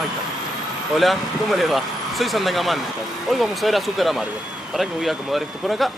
Ahí está. Hola, ¿cómo les va? Soy Sandangamán. Hoy vamos a ver azúcar amargo. Para que voy a acomodar esto por acá.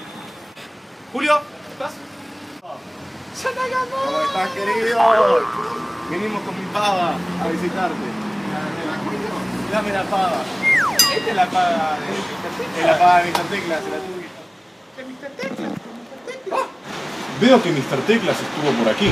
Julio, ¿estás? Sandangamán. ¿Cómo estás, querido? Vinimos con mi pava a visitarte. Dame la pava. Esta es la pava de, es la pava de Mr. Teclas, la tuya. ¿De Mr. Teclas? Veo que Mr. Teclas estuvo por aquí.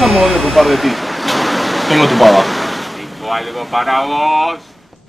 Ya me voy a ocupar de ti. Tengo tu pava. Tengo algo para vos.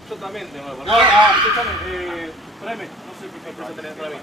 Yo también tengo algo. No, no. escúchame, eh, tráeme, no sé qué sorpresa tenés para mí.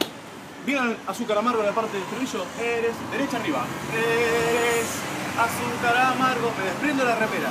¿Vieron azúcar amargo en la parte del estribillo? Eres, derecha arriba. Eres azúcar amargo. Me desprendo la remera.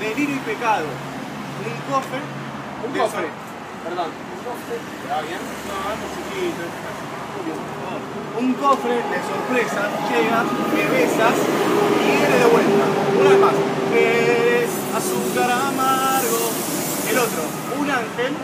Delirio y pecado. Un cofre. Un de cofre. sor- Perdón. Un cofre. ¿Está bien? No, es chiquito. Un cofre de sorpresa llega, me besas y viene de vuelta. Una vez más. Eres azúcar amargo. El otro, un ángel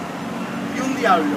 y un diablo.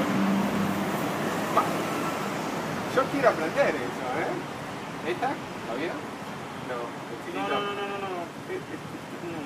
Yo quiero aprender eso, ¿eh? ¿Esta? ¿Está bien? No, el No, no, no, no, no, no. Es- es- es- no,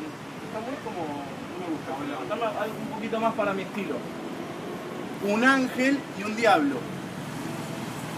Está muy como. No me gusta. Dame algo un poquito más para mi estilo. Un ángel y un diablo.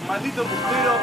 Maldito embustero.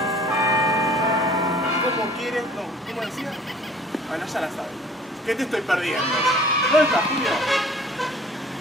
¿Cómo quieres? No, ¿cómo decía? Bueno, ya la sabes. ¿Qué te estoy perdiendo? ¿Dónde estás, Julio?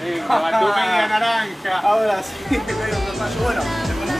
Media naranja. Ahora sí, rosario. Bueno,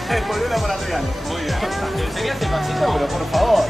te devolverla para regalo. Muy bien. ¿Te enseñaste el pasito? Pero por favor.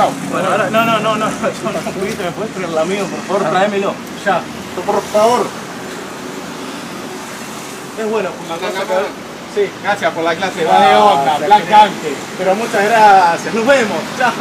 Chao. Bueno, ahora, no, no, no, no, yo no, ¿me puedes traer la mío, por favor? Tráemelo, ya. Por favor. Es bueno, una cosa que... Sí. Gracias por la clase. Va de Gracias, onda, Black. Ángel. Pero muchas gracias, nos vemos, chao.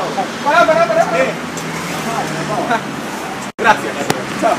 Pará, pará, pará. Eh. Gracias. Chao.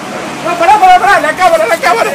No, pará, pará, pará. La cámara, la cámara.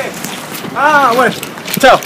Ah, bueno. Chao.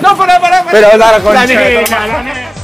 No, pará, pará, pará. Pero, La concha tu nena, la nena.